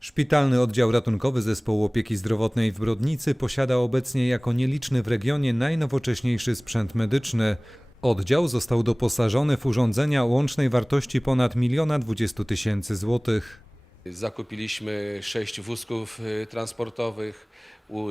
Szpitalny oddział ratunkowy Zespołu Opieki Zdrowotnej w Brodnicy posiada obecnie jako nieliczny w regionie najnowocześniejszy sprzęt medyczny. Oddział został doposażony w urządzenia łącznej wartości ponad 1 20 tysięcy złotych. Zakupiliśmy sześć wózków y, transportowych,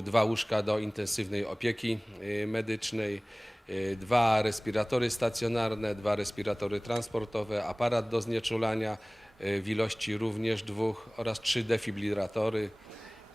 dwa łóżka do intensywnej opieki y, medycznej, y, dwa respiratory stacjonarne, dwa respiratory transportowe, aparat do znieczulania w ilości również dwóch oraz trzy defibrylatory,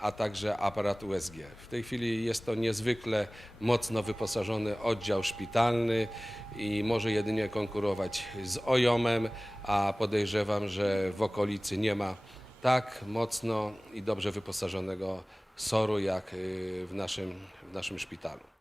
a także aparat USG. W tej chwili jest to niezwykle mocno wyposażony oddział szpitalny i może jedynie konkurować z OJOM-em, a podejrzewam, że w okolicy nie ma tak mocno i dobrze wyposażonego SOR-u jak y, w naszym, w naszym szpitalu.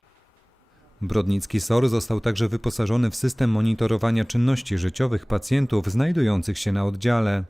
Brodnicki SOR został także wyposażony w system monitorowania czynności życiowych pacjentów znajdujących się na oddziale.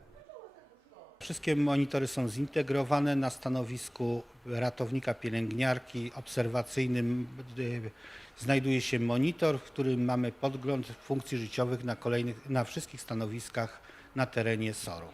Wszystkie monitory są zintegrowane na stanowisku ratownika pielęgniarki obserwacyjnym. y, Znajduje się monitor, w którym mamy podgląd funkcji życiowych na, kolejnych, na wszystkich stanowiskach na terenie SOR-u.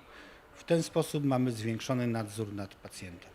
W ten sposób mamy zwiększony nadzór nad pacjentem.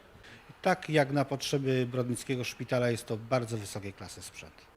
Tak jak na potrzeby Brodnickiego Szpitala jest to bardzo wysokiej klasy sprzęt.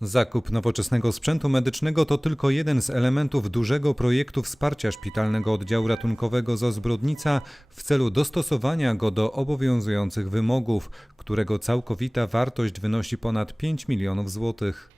Zakup nowoczesnego sprzętu medycznego to tylko jeden z elementów dużego projektu wsparcia szpitalnego oddziału ratunkowego ZOZ Brodnica w celu dostosowania go do obowiązujących wymogów, którego całkowita wartość wynosi ponad 5 milionów złotych.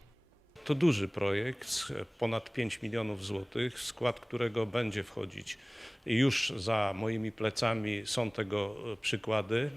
To duży projekt, ponad 5 milionów złotych, w skład którego będzie wchodzić już za moimi plecami są tego przykłady.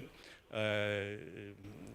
E,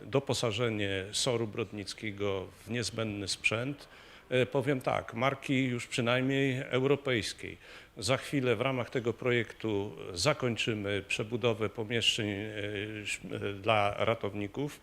Doposażenie SOR-u Brodnickiego w niezbędny sprzęt. E, Powiem tak, marki już przynajmniej europejskiej. Za chwilę w ramach tego projektu zakończymy przebudowę pomieszczeń e, e, dla ratowników.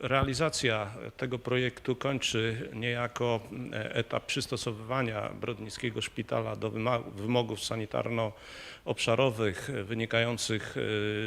Realizacja tego projektu kończy niejako etap przystosowywania Brodnickiego Szpitala do wymogów sanitarno-obszarowych wynikających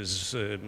z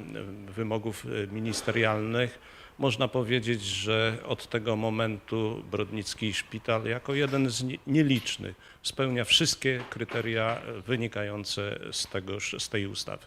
wymogów ministerialnych. Można powiedzieć, że od tego momentu Brodnicki Szpital jako jeden z nie- nielicznych spełnia wszystkie kryteria wynikające z, tegoż, z tej ustawy.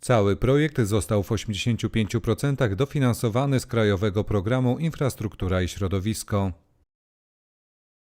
Cały projekt został w 85% dofinansowany z Krajowego Programu Infrastruktura i Środowisko.